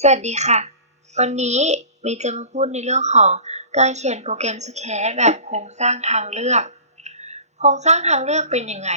สวัสดีค่ะ วันนี้มีจะมาพูดในเรื่องของการเขียนโปรแกรมสแครแบบโครงสร้างทางเลือก โครงสร้างทางเลือกเป็นยังไง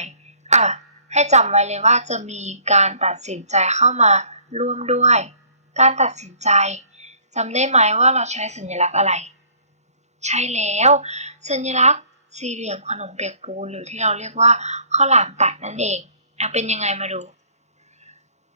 อะ ให้จำไว้เลยว่าจะมีการตัดสินใจเข้ามาร่วมด้วย การตัดสินใจจำได้ไหมว่าเราใช้สัญลักษณ์อะไร ใช่แล้ว สัญลักษณ์สี่เหลี่ยมขนมเปียกปูนหรือที่เราเรียกว่าข้าวหลามตัดนั่นเองอะเป็นยังไงมาดู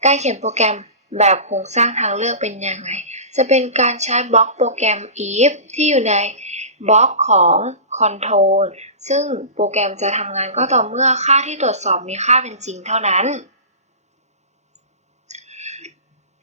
การเขียนโปรแกรม แบบโครงสร้างทางเลือกเป็นยังไงจะเป็นการใช้บล็อกโปรแกรม if ที่อยู่ในบล็อกของ control ซึ่งโปรแกรมจะทำงานก็ต่อเมื่อค่าที่ตรวจสอบมีค่าเป็นจริงเท่านั้น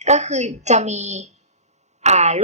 ก็คือจะมี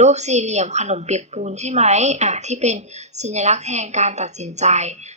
รูปสี่เหลี่ยมขนมเปียกปูนใช่ไหมอ่าที่เป็นสัญลักษณ์แทนการตัดสินใจ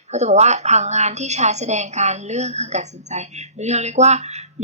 เขาจะบอกว่าพลังงานที่ใช้แสดงการเลือกการตัดสินใจหรือเราเรียกว่า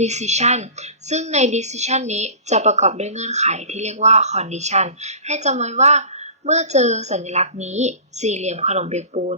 decision ซึ่งใน decision นี้จะประกอบด้วยเงื่อนไขที่เรียกว่า condition ให้จำไว้ว่า เมื่อเจอสัญลักษณ์นี้สี่เหลี่ยมขนมเปียกปูน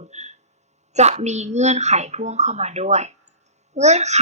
จะมีเงื่อนไขพ่วงเข้ามาด้วย เงื่อนไข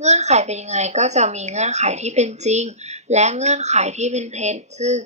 เงื่อนไขเป็นยังไงก็จะมีเงื่อนไขที่เป็นจริง และเงื่อนไขที่เป็นเท็จซึ่ง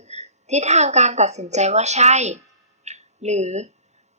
ทิศทางการตัดสินใจว่าใช่ หรือ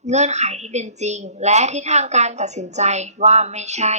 เงื่อนไขที่เป็นจริง และทิศทางการตัดสินใจว่าไม่ใช่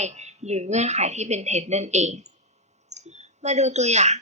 หรือเงื่อนไขที่เป็นเท็จนั่นเอง มาดูตัวอย่าง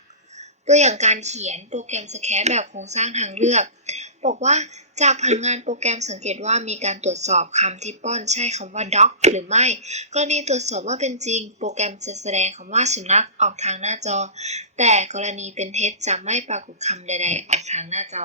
ตัวอย่างการเขียนโปรแกรมสแครแบบโครงสร้างทางเลือก บอกว่าจากผลงานโปรแกรมสังเกตว่ามีการตรวจสอบคำที่ป้อนใช่คำว่า dog หรือไม่ กรณีตรวจสอบว่าเป็นจริง โปรแกรมจะแสดงคำว่าสุนัขออกทางหน้าจอ แต่กรณีเป็นเท็จจะไม่ปรากฏคำใด ๆ ออกทางหน้าจอ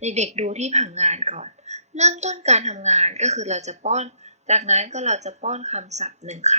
เด็กๆดูที่ผังงานก่อน เริ่มต้นการทำงานก็คือเราจะป้อน จากนั้นก็เราจะป้อนคำศัพท์หนึ่งค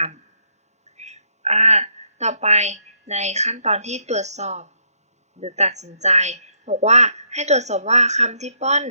ำอ่าต่อไป ในขั้นตอนที่ตรวจสอบ หรือตัดสินใจ บอกว่าให้ตรวจสอบว่าคำที่ป้อน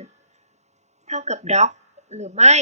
เท่ากับ dog หรือไม่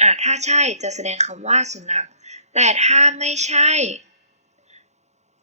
อ่าถ้าใช่จะแสดงคำว่าสุนัข แต่ถ้าไม่ใช่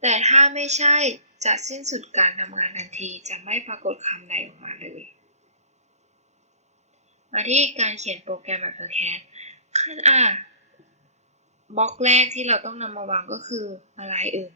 แต่ถ้าไม่ใช่จะสิ้นสุดการทำงานทันทีจะไม่ปรากฏคำใดออกมาเลย มาที่การเขียนโปรแกรมแบบแคสขั้นอะบล็อกแรกที่เราต้องนำมาวางก็คืออะไรเออ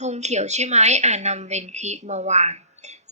ธงเขียวใช่ไหมอ่านำเวนคลิกมาวาง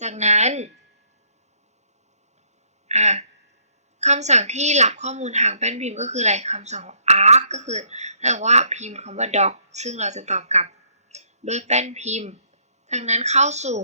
จากนั้นอะคำสั่งที่รับข้อมูลทางแป้นพิมพ์ก็คืออะไรคำสั่ง arc ก็คือถ้าว่าพิมพ์คำว่า doc ซึ่งเราจะตอบกลับด้วยแป้นพิมพ์จากนั้นเข้าสู่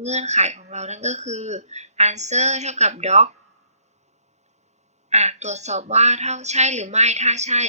เงื่อนไขของเรานั่นก็คือ answer เท่ากับ doc ตรวจสอบว่าถ้าใช่หรือไม่ ถ้าใช่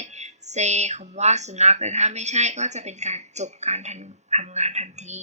say คำว่าสุนัข แต่ถ้าไม่ใช่ก็จะเป็นการจบการทำงานทันที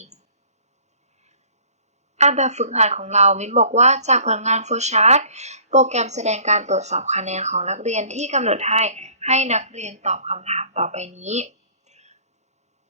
อะแบบฝึกหัดของเรา มินบอกว่าจากผลงาน flowchart โปรแกรมแสดงการตรวจสอบคะแนนของนักเรียนที่กำหนดให้ให้นักเรียนตอบคำถามต่อไปนี้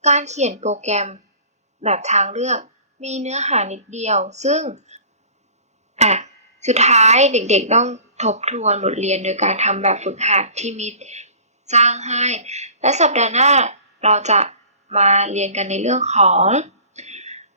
การเขียนโปรแกรมแบบทางเลือก มีเนื้อหานิดเดียว ซึ่งอะสุดท้ายเด็กๆต้อง ทบทวนบทเรียนโดยการทำแบบฝึกหัดที่มิตรจ้างให้ และสัปดาห์หน้าเราจะมาเรียนกันในเรื่องของ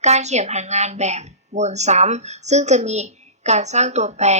การเขียนผลงานแบบวนซ้ำซึ่งจะมีการสร้างตัวแปร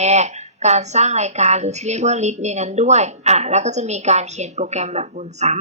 การสร้างรายการหรือที่เรียกว่า list ในนั้นด้วยอะแล้วก็จะมีการเขียนโปรแกรมแบบวนซ้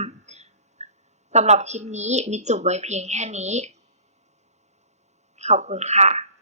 ำสำหรับคลิปนี้มีจบไว้เพียงแค่นี้ ขอบคุณค่ะ